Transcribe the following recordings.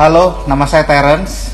Halo, nama saya Terence.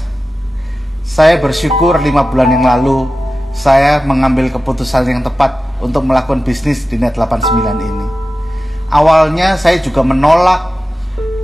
Saya bersyukur lima bulan yang lalu saya mengambil keputusan yang tepat untuk melakukan bisnis di Net 89 ini. Awalnya saya juga menolak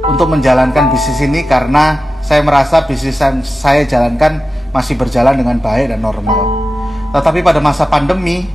untuk menjalankan bisnis ini karena saya merasa bisnis yang saya jalankan masih berjalan dengan baik dan normal. Tetapi pada masa pandemi,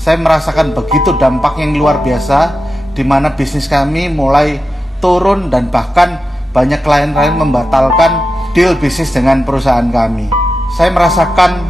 saya merasakan begitu dampak yang luar biasa di mana bisnis kami mulai turun dan bahkan banyak klien-klien membatalkan deal bisnis dengan perusahaan kami. Saya merasakan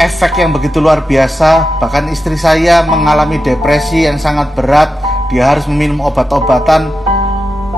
efek yang begitu luar biasa, bahkan istri saya mengalami depresi yang sangat berat, dia harus meminum obat-obatan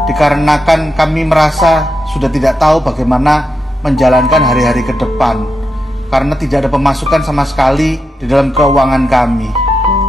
dikarenakan kami merasa sudah tidak tahu bagaimana menjalankan hari-hari ke depan karena tidak ada pemasukan sama sekali di dalam keuangan kami.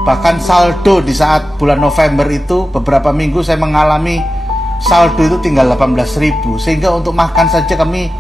Bahkan saldo di saat bulan November itu beberapa minggu saya mengalami saldo itu tinggal 18.000 sehingga untuk makan saja kami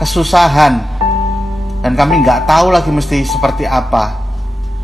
kesusahan dan kami nggak tahu lagi mesti seperti apa.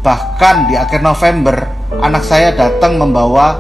Bahkan di akhir November, anak saya datang membawa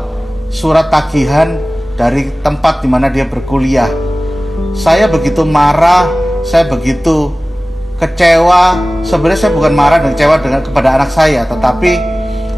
surat tagihan dari tempat di mana dia berkuliah. Saya begitu marah, saya begitu kecewa. Sebenarnya saya bukan marah dan kecewa dengan kepada anak saya, tetapi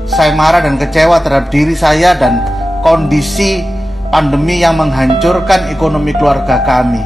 saya marah dan kecewa terhadap diri saya dan kondisi pandemi yang menghancurkan ekonomi keluarga kami.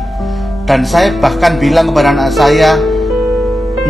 Dan saya bahkan bilang kepada anak saya,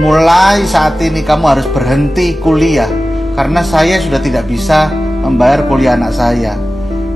mulai saat ini kamu harus berhenti kuliah karena saya sudah tidak bisa membayar kuliah anak saya.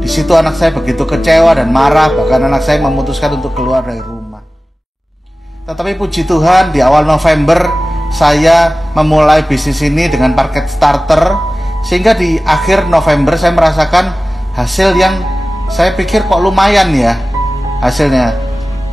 Di situ anak saya begitu kecewa dan marah, bahkan anak saya memutuskan untuk keluar dari rumah. Tetapi puji Tuhan di awal November saya memulai bisnis ini dengan parket starter sehingga di akhir November saya merasakan hasil yang saya pikir kok lumayan ya hasilnya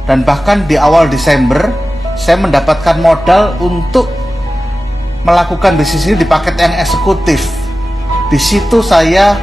dan bahkan di awal Desember saya mendapatkan modal untuk melakukan bisnis ini di paket yang eksekutif. Di situ saya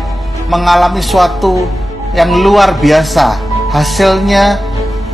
mengalami suatu yang luar biasa. Hasilnya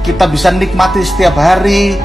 kita bisa nikmati setiap hari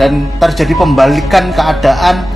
dan terjadi pembalikan keadaan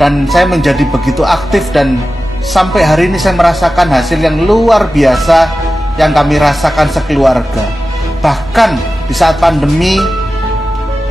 dan saya menjadi begitu aktif dan sampai hari ini saya merasakan hasil yang luar biasa yang kami rasakan sekeluarga. Bahkan di saat pandemi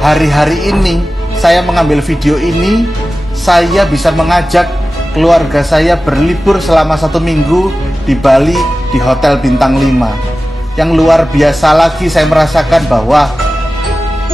hari-hari ini saya mengambil video ini saya bisa mengajak keluarga saya berlibur selama satu minggu di Bali di Hotel Bintang 5 yang luar biasa lagi saya merasakan bahwa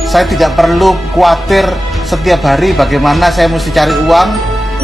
saya tidak perlu khawatir setiap hari bagaimana saya mesti cari uang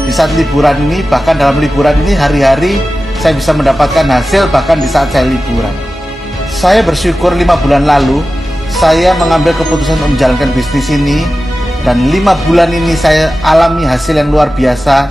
di saat liburan ini bahkan dalam liburan ini hari-hari saya bisa mendapatkan hasil bahkan di saat saya liburan. Saya bersyukur lima bulan lalu saya mengambil keputusan untuk menjalankan bisnis ini dan lima bulan ini saya alami hasil yang luar biasa.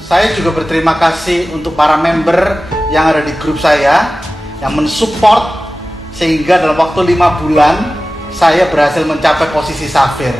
Saya juga berterima kasih untuk para member yang ada di grup saya yang mensupport sehingga dalam waktu lima bulan saya berhasil mencapai posisi safir.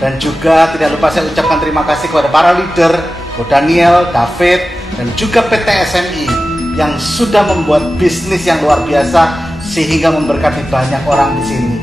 Dan juga tidak lupa saya ucapkan terima kasih kepada para leader Daniel, David dan juga PT SMI yang sudah membuat bisnis yang luar biasa sehingga memberkati banyak orang di sini.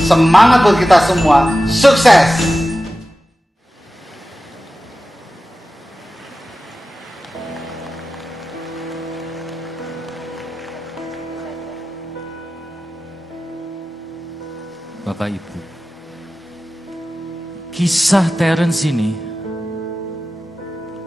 Semangat buat kita semua. Sukses! Bapak Ibu, kisah Terence ini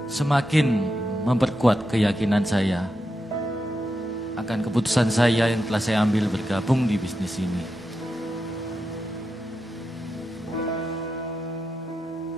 semakin memperkuat keyakinan saya akan keputusan saya yang telah saya ambil bergabung di bisnis ini.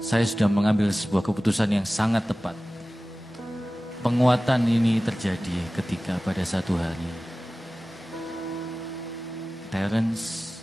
saya sudah mengambil sebuah keputusan yang sangat tepat. Penguatan ini terjadi ketika pada satu hari Terence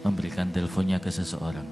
memberikan teleponnya ke seseorang.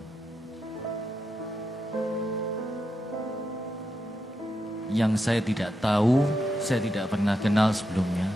Yang saya tidak tahu, saya tidak pernah kenal sebelumnya.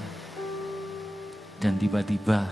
Dan tiba-tiba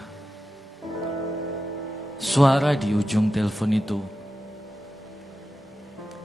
suara di ujung telepon itu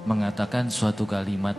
mengatakan suatu kalimat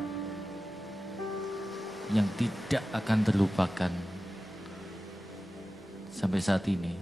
yang tidak akan terlupakan sampai saat ini.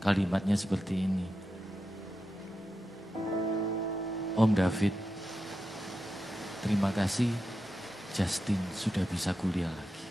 Kalimatnya seperti ini. Om David, terima kasih Justin sudah bisa kuliah lagi.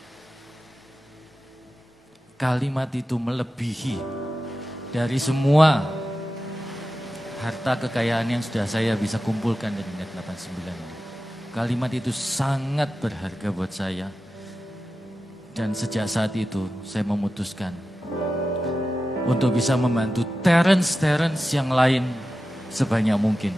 Kalimat itu melebihi dari semua harta kekayaan yang sudah saya bisa kumpulkan dari net 89 ini. Kalimat itu sangat berharga buat saya. Dan sejak saat itu saya memutuskan untuk bisa membantu Terence-Terence yang lain sebanyak mungkin.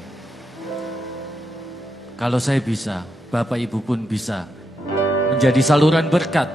Kalau saya bisa, Bapak Ibu pun bisa menjadi saluran berkat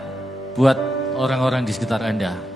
buat orang-orang di sekitar Anda.